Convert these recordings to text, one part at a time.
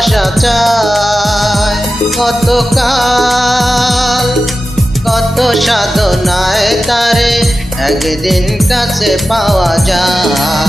চায় কত কাল কত সাধনায় তারে একদিন কাছে পাওয়া যায়।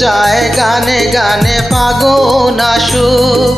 চায় গানে গানে ফাগুন আসুক।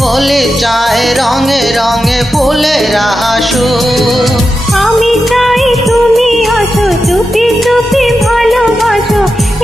হোলি চায় রঙে রঙে ফুলেরা আসুক। আমি চাই তুমি আসো চুপি চুপি ভালোবাসো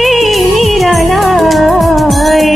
এই নিরালায়।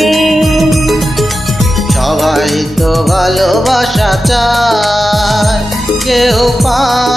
সবাই তো ভালোবাসা চায় কেউ পায়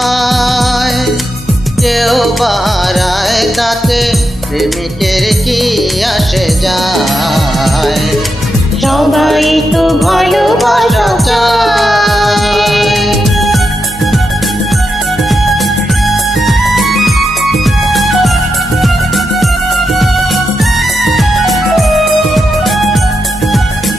সবাই। তো ভালোবাসা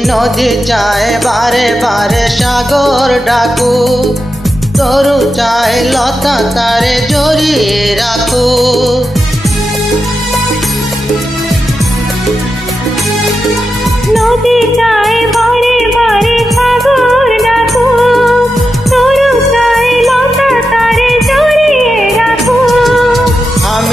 নদী চায় বারে বারে সাগর ডাকু। তরু চায় লতা তারে জড়িয়ে রাখু।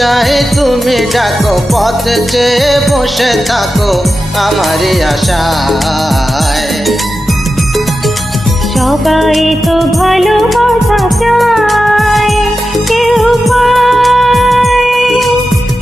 চাই তুমি ডাকো পথ চেয়ে বসে থাকো আমারই আশায়। সবাই তো ভালোবাসা চায় কেউ পায়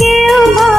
কেউ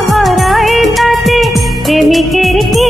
হারায় তাতে প্রেমিকের কি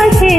আছে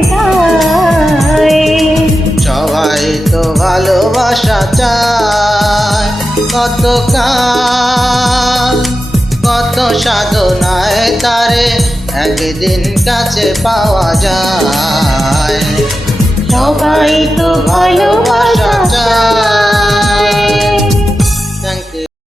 সবাই তো ভালোবাসা চায় কত কাল তারে একদিন কাছে পাওয়া যায়। সবাই তো ভালোবাসা।